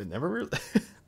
It never really.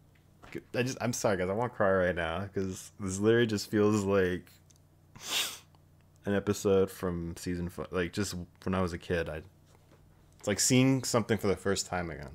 I just, I'm sorry, guys. I want to cry right now because this literally just feels like an episode from season four, Like just when I was a kid, I. It's like seeing something for the first time again.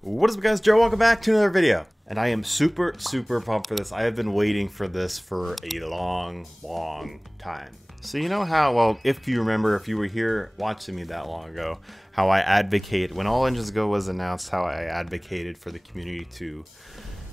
What is up guys, Joe, welcome back to another video. And I am super, super pumped for this. I have been waiting for this for a long, long time. So you know how, well, if you remember, if you were here watching me that long ago, how I advocate, when All Engines Go was announced, how I advocated for the community to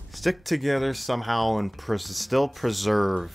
stick together somehow and pres still preserve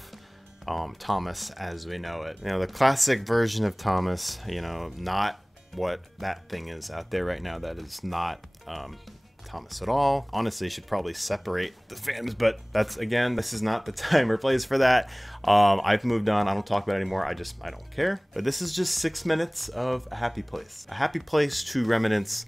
um, Thomas as we know it. You know, the classic version of Thomas, you know, not what that thing is out there right now that is not um, Thomas at all. Honestly, should probably separate the fans, but that's again, this is not the time or place for that. Um, I've moved on. I don't talk about it anymore. I just I don't care. But this is just six minutes of a happy place, a happy place to reminisce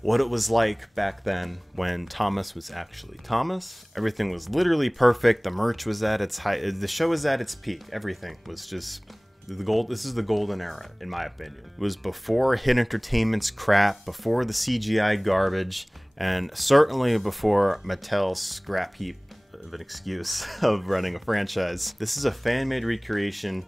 what it was like back then when Thomas was actually Thomas. Everything was literally perfect. The merch was at its height. The show was at its peak. Everything was just the gold this is the golden era in my opinion it was before hit entertainment's crap before the cgi garbage and certainly before Mattel's scrap heap of an excuse of running a franchise. This is a fan-made recreation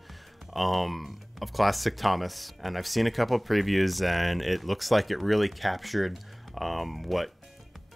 um, of classic Thomas, and I've seen a couple previews, and it looks like it really captured um, what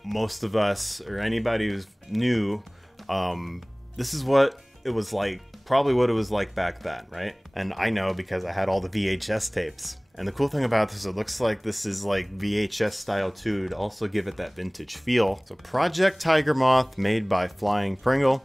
most of us or anybody who's new. Um, this is what it was like, probably what it was like back then, right? And I know because I had all the VHS tapes. And the cool thing about this, it looks like this is like VHS style too to also give it that vintage feel. So Project Tiger Moth made by Flying Pringle.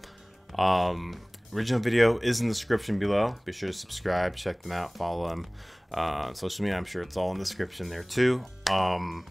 Um, original video is in the description below. Be sure to subscribe, check them out, follow them. Uh, social media, I'm sure it's all in the description there too. Um,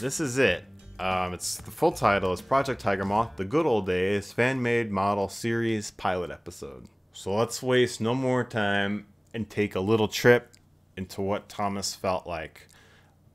this is it. Um, it's the full title is Project Tiger Moth: The Good Old Days fan-made model series pilot episode. So let's waste no more time and take a little trip into what Thomas felt like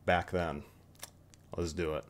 back then. Let's do it.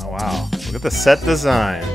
Oh, wow. Look at the set design.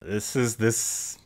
This is this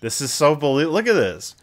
this is so believable. Look at this.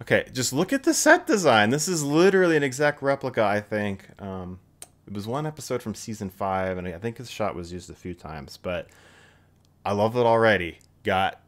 Okay, just look at the set design. This is literally an exact replica, I think. Um, it was one episode from season five, and I think this shot was used a few times, but I love it already. Got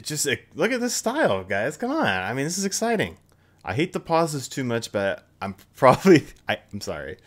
it's just like, look at this style, guys. Come on. I mean, this is exciting. I hate the pauses too much, but I'm probably I, I'm sorry.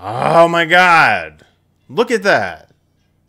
Oh my god. Look at that.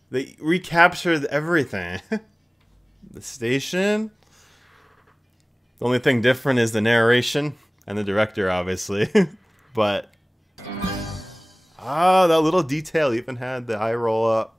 They recaptured everything. the station. The only thing different is the narration and the director, obviously. but oh, that little detail even had the eye roll up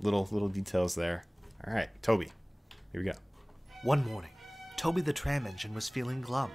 little little details there. All right, Toby, here we go. One morning, Toby the tram engine was feeling glum.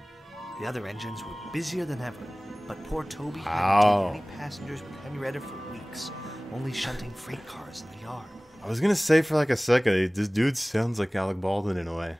The other engines were busier than ever, but poor Toby hadn't taken any passengers with Henrietta for weeks, only shunting freight cars in the yard. I was gonna say for like a second, eh, this dude sounds like Alec Baldwin in a way.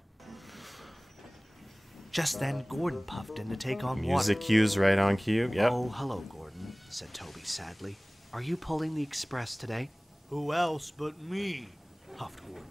Just then, Gordon puffed in to take on Music water. cues right on cue. Yep. Oh, hello, Gordon," said Toby sadly. "Are you pulling the express today?" Who else but me? huffed Gordon.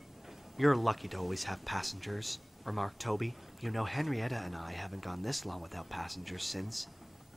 You're lucky to always have passengers, remarked Toby. You know Henrietta and I haven't gone this long without passengers since.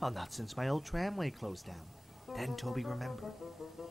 Well, not since my old tramway closed down. Then Toby remembered.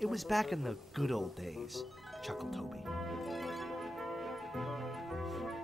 It was back in the good old days, chuckled Toby.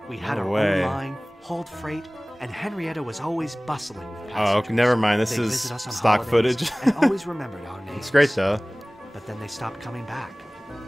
We had no our way. own line, hauled freight, and Henrietta was always bustling with oh, passengers. Oh, never mind. This they is stock footage. and always remembered our names. It's great though. But then they stopped coming back.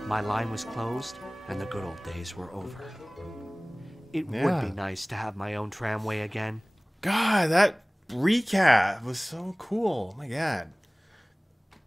My line was closed, and the good old days were over. It yeah. would be nice to have my own tramway again. God, that recap was so cool. Oh my god.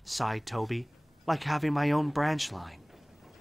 Sighed Toby, like having my own branch line.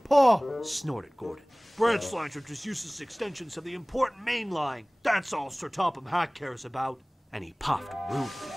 Paw! snorted Gordon. Branch lines are just useless extensions of the important main line. That's all Sir Topham Hatt cares about. And he puffed rudely away.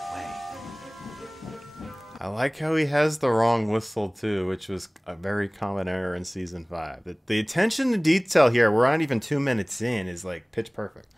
I like how he has the wrong whistle too, which was a very common error in season five. The, the attention to detail here, we're not even two minutes in, is like pitch perfect.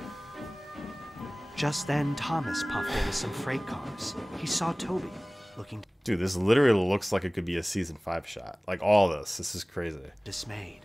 Just then, Thomas puffed into some freight cars. He saw Toby. looking Dude, this literally looks like it could be a season five shot. Like all this. This is crazy. dismayed.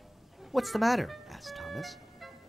What's the matter? asked Thomas.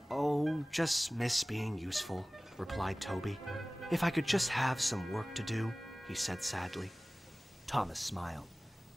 Oh, just miss being useful, replied Toby. If I could just have some work to do, he said sadly. Thomas smiled.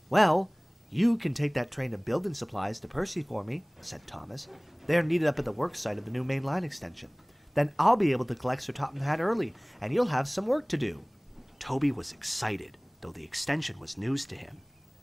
Well, you can take that train of building supplies to Percy for me, said Thomas. They're needed up at the work site of the new main line extension. Then I'll be able to collect Sir Topham Hatt early, and you'll have some work to do. Toby was excited, though the extension was news to him.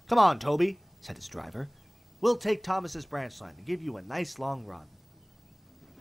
Come on, Toby, said his driver. We'll take Thomas's branch line and give you a nice long run.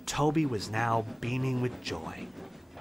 Toby was now beaming with joy.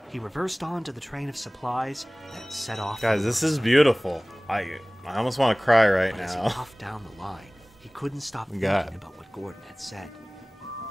He reversed on to the train of supplies, then set off. Guys, this is beautiful. I I almost want to cry right But as he now. puffed down the line, he couldn't stop thinking God. about what Gordon had said.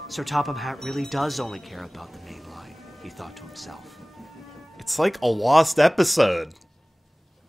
Sir Topham Hatt really does only care about the main line, he thought to himself. It's like a lost episode.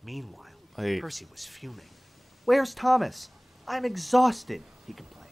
Meanwhile, Like- Percy was fuming. Where's Thomas? I'm exhausted, he complained.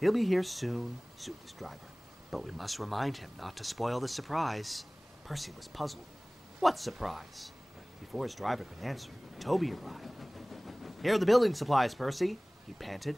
He'll be here soon, soothed his driver. But we must remind him not to spoil the surprise. Percy was puzzled. What surprise? Before his driver could answer, Toby arrived. Here are the building supplies, Percy, he panted.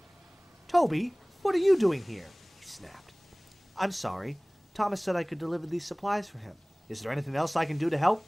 Toby, what are you doing here? He snapped. I'm sorry. Thomas said I could deliver these supplies for him. Is there anything else I can do to help?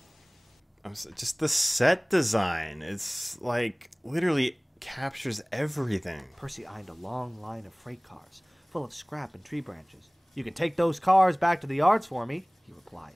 I'm s- just the set design. It's like literally captures everything. Percy eyed a long line of freight cars, full of scrap and tree branches. You can take those cars back to the yards for me, he replied.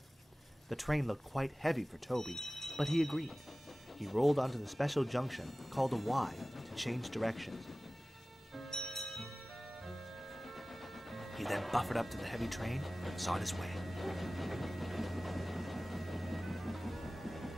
The train looked quite heavy for Toby, but he agreed. He rolled onto the special junction called a Y to change directions. He then buffered up to the heavy train and on his way.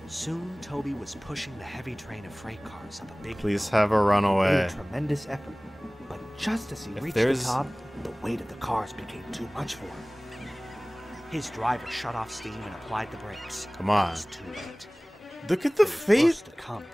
Soon Toby was pushing the heavy train of freight cars up a big Please hill. have a He made runaway. a tremendous effort, but just as he If reached there's- the top, the weight of the cars became too much for him. His driver shut off steam and applied the brakes. Come on. It was too late. Look at the face. to come.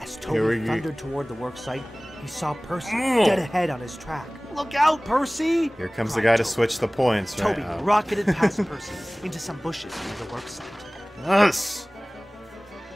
As Toby thundered toward the worksite, he saw Percy Mm. dead ahead on his track. Look out, Percy! Here comes the cried guy to switch the points right Toby now. rocketed past Percy into some bushes near the work site. Yes.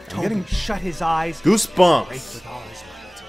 I'm Toby getting shut his eyes, goosebumps. with all his might.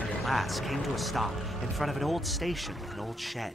And at last came to a stop in front of an old station with an old shed.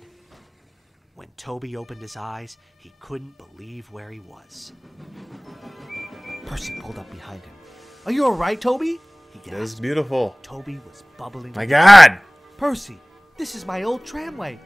When Toby opened his eyes, he couldn't believe where he was. Percy pulled up behind him. Are you alright, Toby? He That is gasped. beautiful. Toby was bubbling. My God. Percy, this is my old tramway.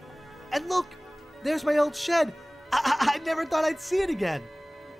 And look, there's my old shed. I, I, I never thought I'd see it again.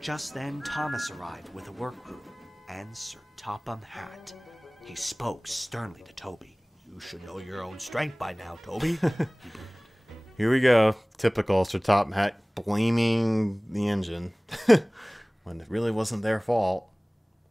Just then, Thomas arrived with a work crew and Sir Topham Hatt. He spoke sternly to Toby. You should know your own strength by now, Toby. Here we go. Typical Sir Top Hat blaming the engine when it really wasn't their fault.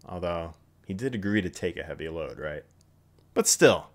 Although he did agree to take a heavy load, right? But still,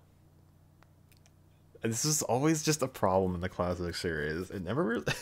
this is always just a problem in the classic series. It never really.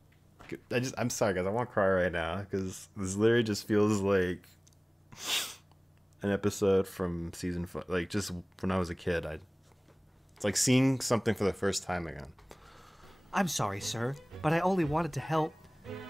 I just, I'm sorry, guys. I want to cry right now because this literally just feels like an episode from season five. Like just when I was a kid, I. It's like seeing something for the first time again. I'm sorry, sir, but I only wanted to help.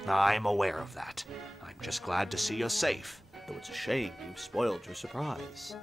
I'm aware of that. I'm just glad to see you're safe. Though it's a shame you've spoiled your surprise.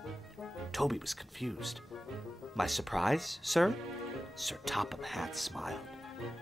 Toby was confused. My surprise, sir? Sir Topham Hatt smiled.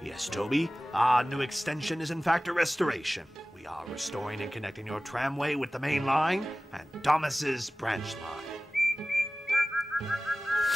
Yes, Toby. Our new extension is in fact a restoration. We are restoring and connecting your tramway with the main line and Thomas's branch line.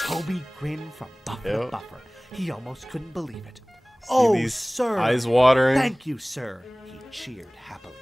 Toby grinned from buffer to Yep. buffer. He almost couldn't believe it. Oh, sir! Eyes watering. Thank you, sir. He cheered happily.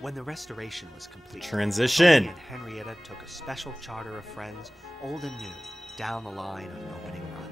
When the restoration was complete, Transition. Toby and Henrietta took a special charter of friends, old and new, down the line on an opening run.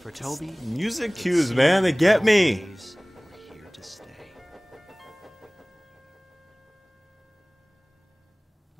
For Toby, Music cues, man, they get me. here to stay.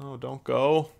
Oh, don't go.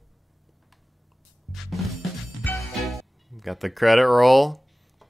the credit roll.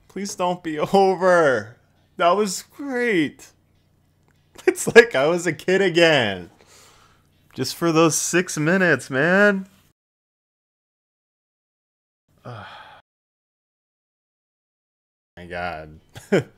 Please don't be over. That was great. It's like I was a kid again. Just for those six minutes, man. My god.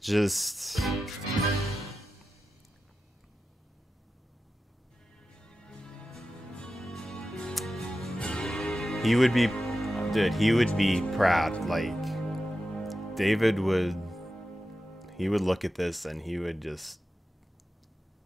Just. He would be dude he would be proud like david would he would look at this and he would just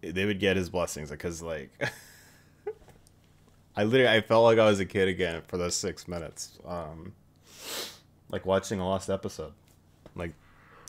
they would get his blessings because like i literally i felt like i was a kid again for those six minutes um like watching a lost episode. Like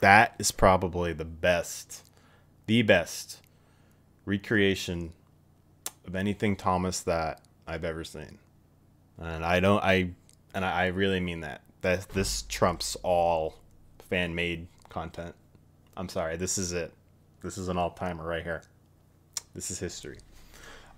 that is probably the best the best recreation of anything thomas that i've ever seen and I don't I and I really mean that. That this trumps all fan made content. I'm sorry, this is it. This is an all timer right here. This is history.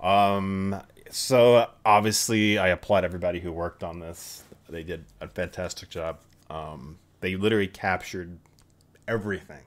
Um so obviously I applaud everybody who worked on this. They did a fantastic job. Um they literally captured everything.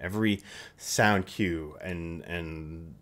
Every sound cue and and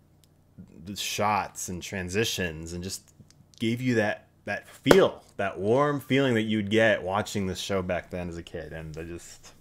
the shots and transitions and just gave you that that feel, that warm feeling that you'd get watching this show back then as a kid, and I just,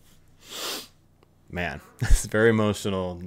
man, it's a very emotional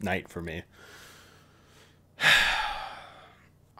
night for me.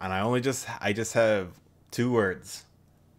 And I only just, I just have two words: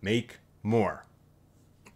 make more,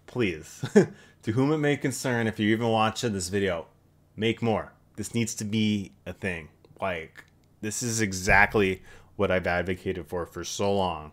please. to whom it may concern, if you're even watching this video, make more. This needs to be a thing. Like, this is exactly what I've advocated for for so long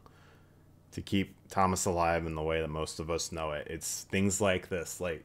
to keep Thomas alive in the way that most of us know it. It's things like this. Like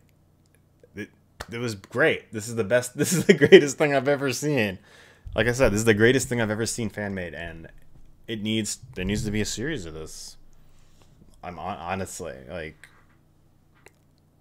it, it was great. This is the best. This is the greatest thing I've ever seen. Like I said, this is the greatest thing I've ever seen fan made, and it needs there needs to be a series of this. I'm on, honestly like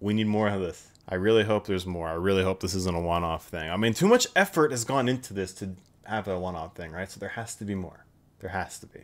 we need more of this. I really hope there's more. I really hope this isn't a one-off thing. I mean, too much effort has gone into this to have a one-off thing, right? So there has to be more. There has to be.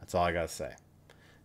That's all I gotta say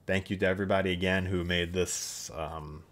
thank you to everybody again who made this. Um,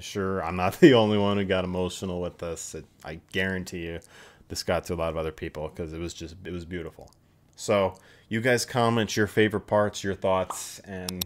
sure, I'm not the only one who got emotional with this. It, I guarantee you, this got to a lot of other people because it was just it was beautiful. So you guys comment your favorite parts, your thoughts, and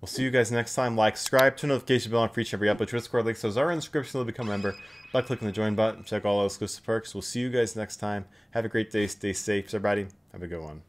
we'll see you guys next time. Like, subscribe, turn notification bell on for each every upload. Discord are in the description to become a member by clicking the join button. Check all exclusive perks. We'll see you guys next time. Have a great day. Stay safe, everybody. Have a good one.